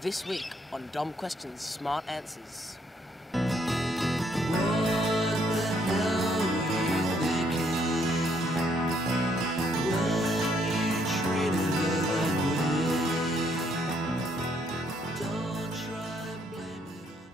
This week on Dumb Questions, Smart Answers.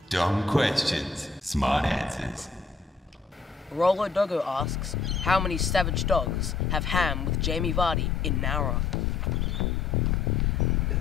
Dumb questions, smart answers. Rolo Doggo asks, how many savage dogs have ham with Jamie Vardy in Nowra?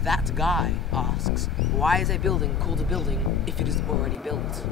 That guy asks, why is a building called a building if it is already built?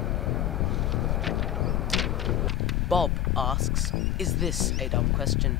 Bob asks, is this a dumb question?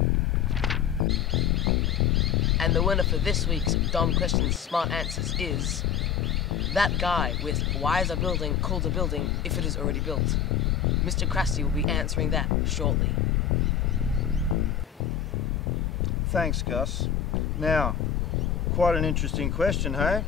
And the winner for this week's Dumb Questions Smart Answers is that guy with why is a building called a building if it is already built? Mr. Krusty will be answering that shortly. Thanks, Gus. Now, quite an interesting question, hey?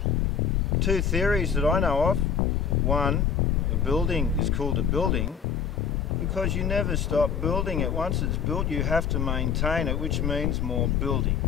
Two theories that I know of. One, a building is called a building because you never stop building it. Once it's built, you have to maintain it, which means more building.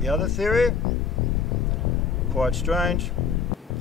The other theory, quite strange.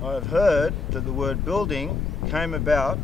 I've heard that the word building came about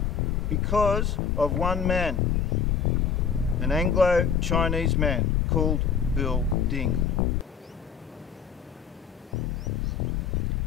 because of one man, an Anglo-Chinese man called Bill Ding.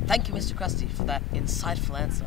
Thank you, Mr. Krusty, for that insightful answer.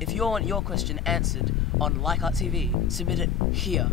If you want your question answered on Leichhardt TV, submit it here,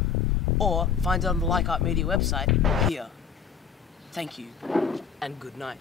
or find it on the Leichhardt Media website here. Thank you, and good night.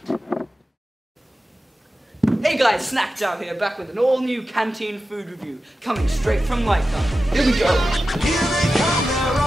Hey guys, Snack here, back with an all new canteen food review, coming straight from Leica. Here we go.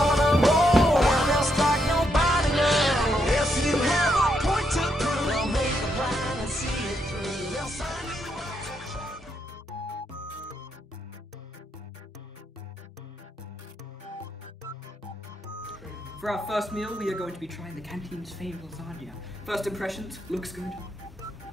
For our first meal, we are going to be trying the canteen's favorite lasagna. First impressions, looks good,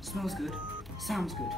smells good, sounds good.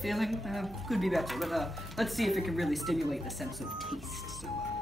Feeling uh, could be better, but uh, let's see if it can really stimulate the sense of taste. So, uh,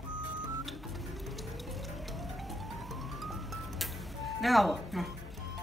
now, uh,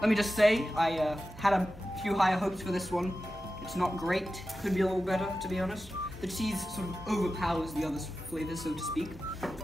let me just say, I uh, had a few higher hopes for this one. It's not great. Could be a little better, to be honest. The cheese sort of overpowers the other flavors, so to speak.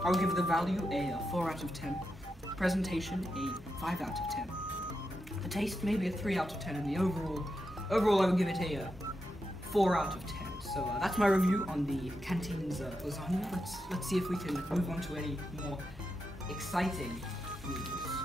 I will give the value a, uh 4 out of 10. Presentation a 5 out of 10. The taste maybe a 3 out of 10, and the overall, overall I would give it a uh, 4 out of 10. So uh, that's my review on the canteen's uh, lasagna. Let's let's see if we can move on to any more exciting news.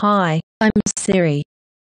Hi, I'm Siri.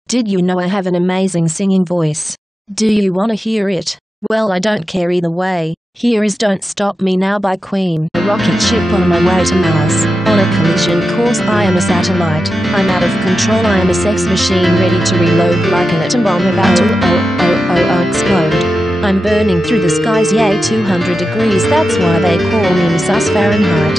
Did you know I have an amazing singing voice? Do you want to hear it? Well, I don't care either way. Here is Don't Stop Me Now by Queen. A rocket ship on my way to Mars. On a collision course, I am a satellite. I'm out of control, I am a sex machine ready to reload like an atom bomb about to oh oh oh oh explode. I'm burning through the skies, yay, 200 degrees, that's why they call me Miss Us Fahrenheit.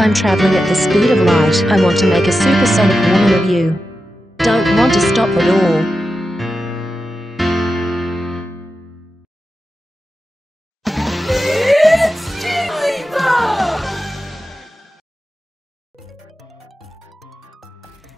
I'm traveling at the speed of light. I want to make a supersonic woman of you. Don't want to stop at all.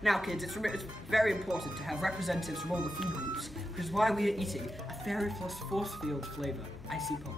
Now, kids, it's, it's very important to have representatives from all the food groups, which is why we are eating a Fairy Plus Force Field flavor icy pop.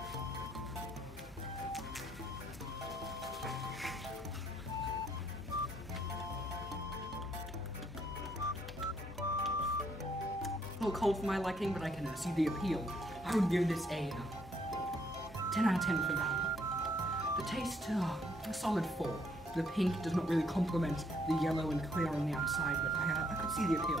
A little cold for my liking, but I can see the appeal. I would give this a uh, 10 out of 10 for value. The taste, uh, a solid 4. The pink does not really complement the yellow and clear on the outside, but I, uh, I could see the appeal.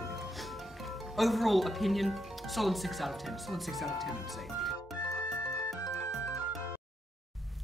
Overall opinion, solid 6 out of 10. Solid 6 out of 10, I'd say.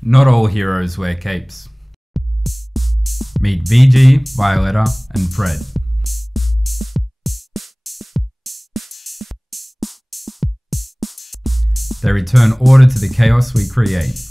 Not all heroes wear capes. Meet VG, Violetta, and Fred. They return order to the chaos we create.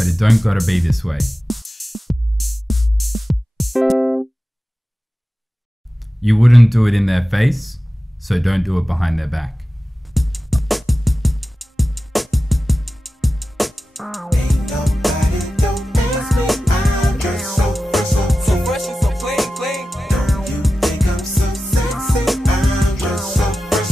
But it don't gotta be this way. You wouldn't do it in their face, so don't do it behind their back.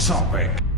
Topic.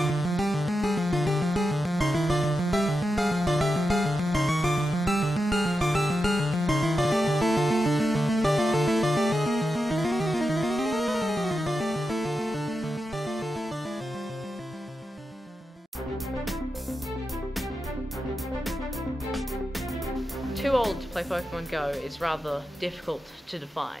Play Pokemon Go is rather difficult to define.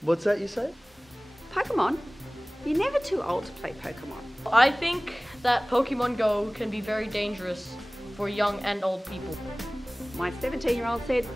What's that you say? Pokemon? You're never too old to play Pokemon. I think that Pokemon Go can be very dangerous for young and old people. My 17 year old said,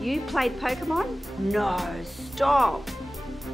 You played Pokemon? No, stop.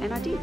And I did.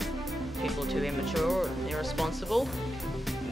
People are too immature and irresponsible,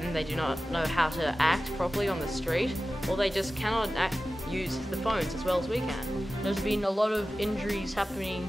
and they do not know how to act properly on the street, or they just cannot act, use the phones as well as we can. There's been a lot of injuries happening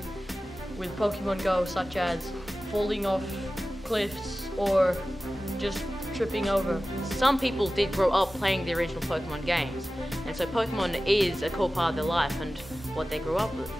with Pokemon Go, such as falling off cliffs or just tripping over. Some people did grow up playing the original Pokemon games, and so Pokemon is a core part of their life and what they grew up with.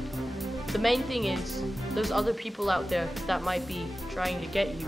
The main thing is, there's other people out there that might be trying to get you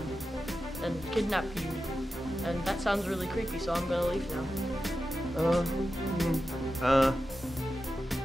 and kidnap you, and that sounds really creepy, so I'm gonna leave now. Uh, hmm, uh,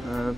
uh,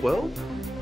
12?